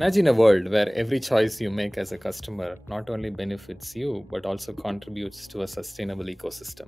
Imagine a world where every choice you make as a customer not only benefits you but also contributes to a sustainable ecosystem.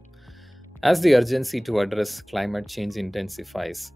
As the urgency to address climate change intensifies,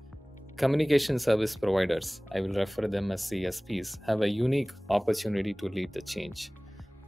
communication service providers, I will refer them as CSPs, have a unique opportunity to lead the change.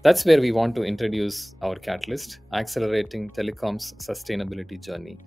That's where we want to introduce our catalyst, accelerating telecom's sustainability journey.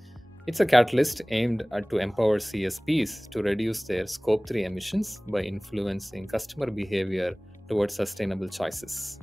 It's a catalyst aimed at to empower CSPs to reduce their scope 3 emissions by influencing customer behavior towards sustainable choices.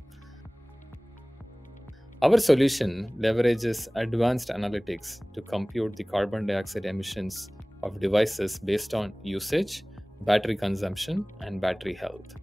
Our solution leverages advanced analytics to compute the carbon dioxide emissions of devices based on usage, battery consumption, and battery health.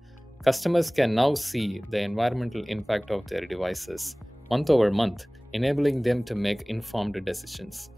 Customers can now see the environmental impact of their devices month over month, enabling them to make informed decisions.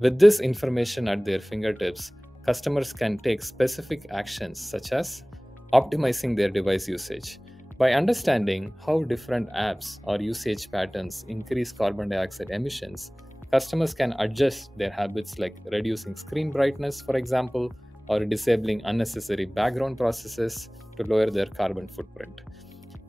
With this information at their fingertips, customers can take specific actions such as optimizing their device usage. By understanding how different apps or usage patterns increase carbon dioxide emissions, customers can adjust their habits like reducing screen brightness, for example, or disabling unnecessary background processes to lower their carbon footprint.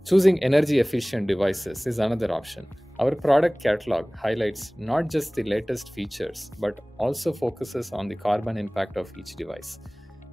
Choosing energy efficient devices is another option. Our product catalog highlights not just the latest features, but also focuses on the carbon impact of each device.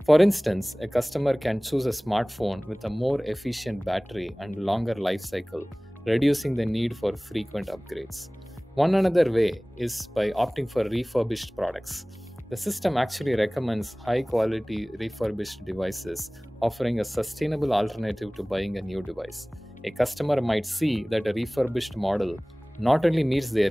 For instance, a customer can choose a smartphone with a more efficient battery and longer life cycle, reducing the need for frequent upgrades. One another way is by opting for refurbished products. The system actually recommends high quality refurbished devices, offering a sustainable alternative to buying a new device a customer might see that a refurbished model not only meets their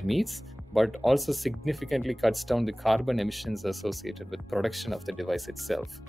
needs but also significantly cuts down the carbon emissions associated with production of the device itself.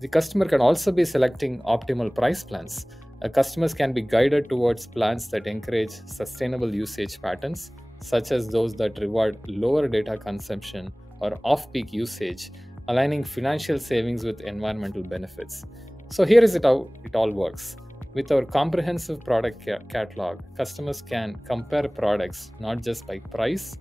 The customer can also be selecting optimal price plans. Uh, customers can be guided towards plans that encourage sustainable usage patterns, such as those that reward lower data consumption or off peak usage, aligning financial savings with environmental benefits. So, here is it how it all works. With our comprehensive product ca- catalog, customers can compare products not just by price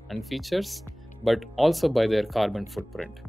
and features, but also by their carbon footprint.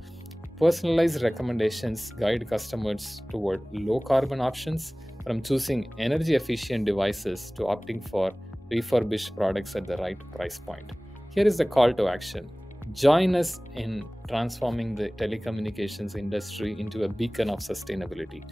Personalized recommendations guide customers toward low carbon options, from choosing energy efficient devices to opting for refurbished products at the right price point. Here is the call to action. Join us in transforming the telecommunications industry into a beacon of sustainability.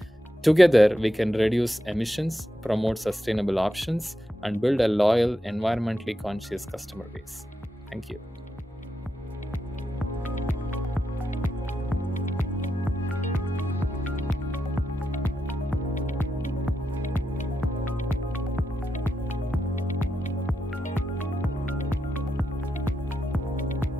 Together, we can reduce emissions, promote sustainable options, and build a loyal, environmentally conscious customer base. Thank you.